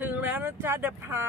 ถึงแล้วนะจ๊ะเดพา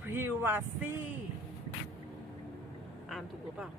พริวาซีอ่านถูกหรือเปล่า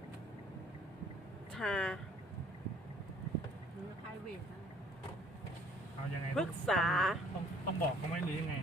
ชาไพรเวทนะเอายังไงพฤกษา ต้องต้องบอกเขาไหมหรือยังไง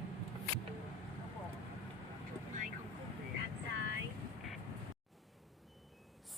หมายของคุณคือทางซ้าย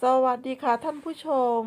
สวัสดีค่ะท่านผู้ชม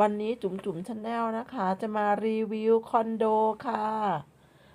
วันนี้จุ๋มจุ๋มชาแนลนะคะ จะมารีวิวคอนโดค่ะ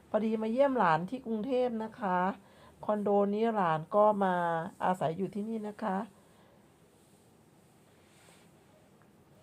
พอดีมาเยี่ยมหลานที่กรุงเทพนะคะ คอนโดนี้หลานก็มาอาศัยอยู่ที่นี่นะคะ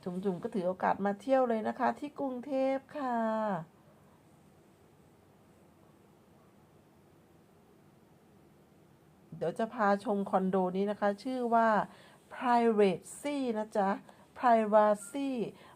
จุ๋มจุ๋มก็ถือโอกาสมาเที่ยวเลยนะคะ ที่กรุงเทพค่ะเดี๋ยวจะพาชมคอนโดนี้นะคะ ชื่อว่า privacy นะจ๊ะ privacy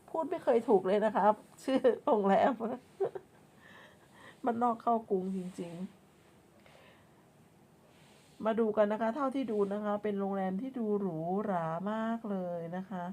พูดไม่เคยถูกเลยนะครับชื่อโรงแรม มันนอกเข้ากรุงจริง ๆ มาดูกันนะคะ เท่าที่ดูนะคะ เป็นโรงแรมที่ดูหรูหรามากเลยนะคะ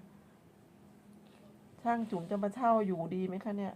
ช่างจุ๋มจะมาเช่าอยู่ดีไหมคะเนี่ย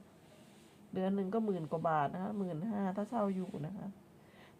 เดือนหนึ่งก็หมื่นกว่าบาทนะคะหมื่นห้าถ้าเช่าอยู่นะคะ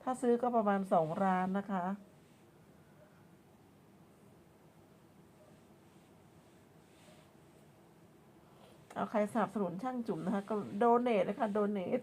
ถ้าซื้อก็ประมาณสองร้านนะคะเอาใครสนับสนุนช่างจุ๋มนะคะก็โดเนทนะคะโดเนท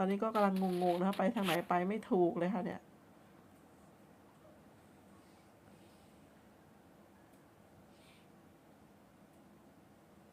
ตอนนี้ก็กำลังงงๆนะคะไปทางไหนไปไม่ถูกเลยค่ะเนี่ย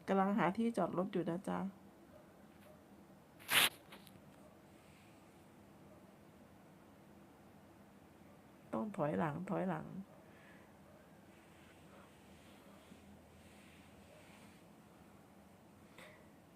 กำลังหาที่จอดรถอยู่นะจ๊ะต้องถอยหลังถอยหลัง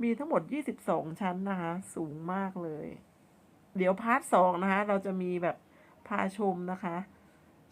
มีทั้งหมด 22 ชั้นนะคะ สูงมากเลย เดี๋ยวพาร์ทสองนะคะ เราจะมีแบบพาชมนะคะ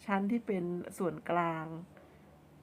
ชั้นที่เป็นส่วนกลาง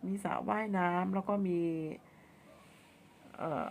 มีสระว่ายน้ำแล้วก็มีเอ่อ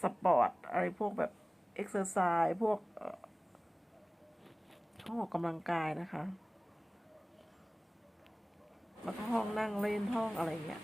สปอร์ต อะไรพวกแบบเอ็กซ์เซอร์ไซส์พวกห้องออกกำลังกายนะคะ แล้วก็ห้องนั่งเล่นห้องอะไรเงี้ย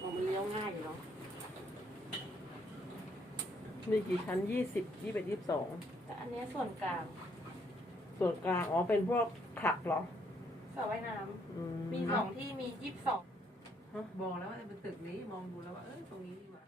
ผมมันเลี้ยว ง่ายอยู่เนาะ มีกี่ชั้นยี่สิบยี่สิบยี่สิบสอง แต่อันเนี้ยส่วนกลางส่วนกลาง อ๋อ เป็นพวกคลับเหรอสระว่ายน้อืมำมีสองที่มียี่สิบสอง บอกแล้วว่าจะเป็นตึกนี้มองดูแล้วว่าเออตรงนี้ดีกว่า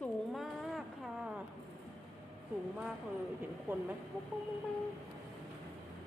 สูงมากค่ะ สูงมากเลย เห็นคนไหมปุ๊บปุ๊บปุ๊บปุ๊บ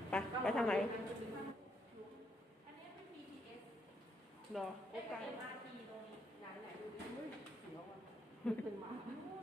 ไปไปทางไหนเหรอโอกาสอา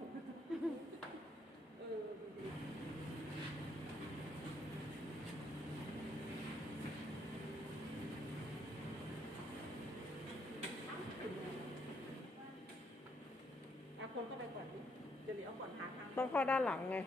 คนก็ไปก่อนดิเดี๋ยวเดี๋ยวก่อนหาทางต้องเข้าด้านหลังไง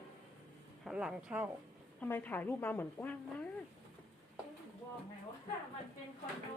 หันหลังเข้าทำไมถ่ายรูปมาเหมือนกว้างมากบอกไงว่ามันเป็นคอนโด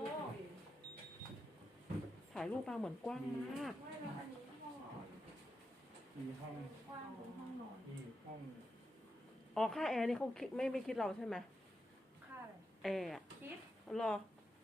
ถ่ายรูปมาเหมือนกว้างมากไม่แล้วอันนี้ห้องนอนมีห้องกว้างเป็นห้องนอนมีห้องอ๋อค่าแอร์นี่เขาคิดไม่ไม่คิดเราใช่ไหมค่าอะไรแอร์อะคิดเหรอ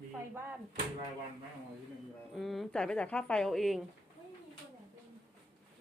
มีไฟบ้านมีรายวันไหมของเราที่เป็นรายวันอืมจ่ายไปจากค่าไฟเอาเอง ไม่มีตัวอย่างเป็น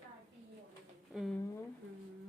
รายปี หมดเลยอืม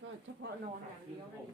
ก็เฉพาะนอนอย่างเดียวเลย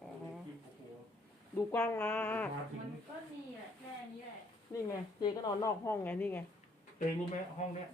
อ๋อที่โอ้โหดูกว้างมากมาถึงมันก็มีแหละแค่นี้แหละนี่ไงเจก็นอนนอกห้องไงนี่ไง เองรู้ไหมห้องเนี้ย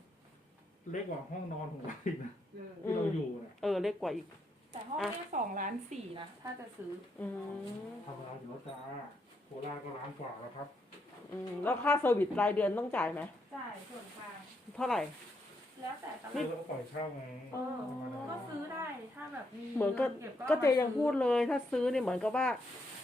เล็กกว่าห้องนอนของเราอีกนะเออที่เราอยู่นะเออเล็กกว่าอีก แต่ห้องเนี้สองล้านสี่นะถ้าจะซื้ออืมธรรมดาอยู่แล้วจ้าโคราชก็ล้านกว่าแล้วครับ อืมแล้วค่าเซอร์วิสรายเดือนต้องจ่ายไหมจ่ายส่วนกลางเท่าไหร่ แล้วแต่ตลานี่ดเราก็ปล่อยเช่าไงเออก็ซื้อได้ถ้าแบบมีเหมือนก็งินบก็เจยังพูดเลยถ้าซื้อเนี่ยเหมือนกับว่า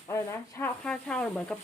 อะไรนะเช่าค่าเช่าเนี่ยเหมือนกับ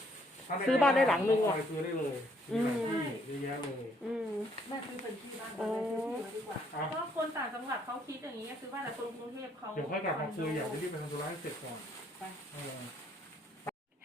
ถ้ม่ซื้อบ้านได้หลังนึงอะซื้อได้เลยอืมีมหลายที่เยอะแยะเลยอืม แม่ซื้อเป็นที่บ้านเราเลยซื้อที่เราดีกว่า อะเพราะคนต่างจังหวัดเขาคิดอย่างนี้ซื้อบ้านแต่คนกรุงเทพเขา เดี๋ยวค่อยกลับมาคุยอยากจะรีบไปทำธุระให้เสร็จก่อนไป เออ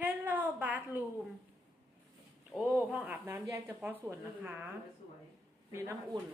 Hello bathroom โอ้ ห้องอาบน้ำแยกเฉพาะส่วนนะคะสวยมีน้ำอุ่น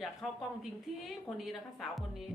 อยาก เข้ากล้องจริงที่คนนี้นะคะ สาวคนนี้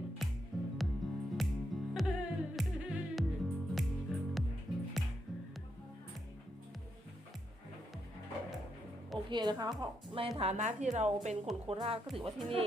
โอเคนะคะเพราะในฐานะที่เราเป็นคนโคราชก็ถือว่าที่นี่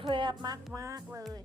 แคบมาก ๆ เลย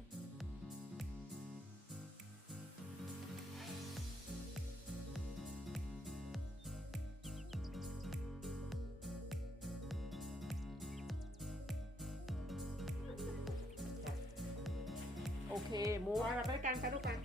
เคมูฟเราไปกันกันทุกกัน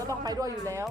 ก็ต้องไปด้วยอยู่แล้ว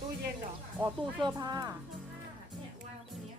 ตู้เย็นเหรออ๋อตู้เสื้อผ้า เนี่ยวางตรงเนี้ย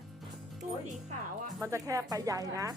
ตู้สีขาวอะมันจะแคบไปใหญ่นะ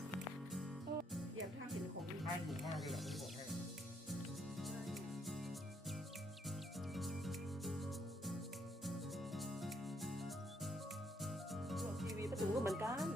อยากทำเห็นของให้ถูกมากเลยแหละที่ผมให้ทีวีก็ถึงก็เหมือนกัน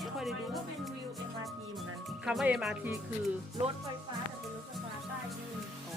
ไม่ค่อยได้ดู ก็เป็นวิว MRT เหมือนกัน คำว่า MRT คือรถไฟฟ้าแต่เป็นรถไฟฟ้าใต้ดินอ๋อ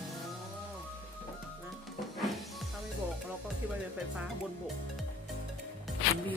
นะถ้าไม่บอกเราก็คิดว่าเป็นไฟฟ้าบนบก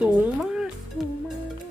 สูงมาก สูงมาก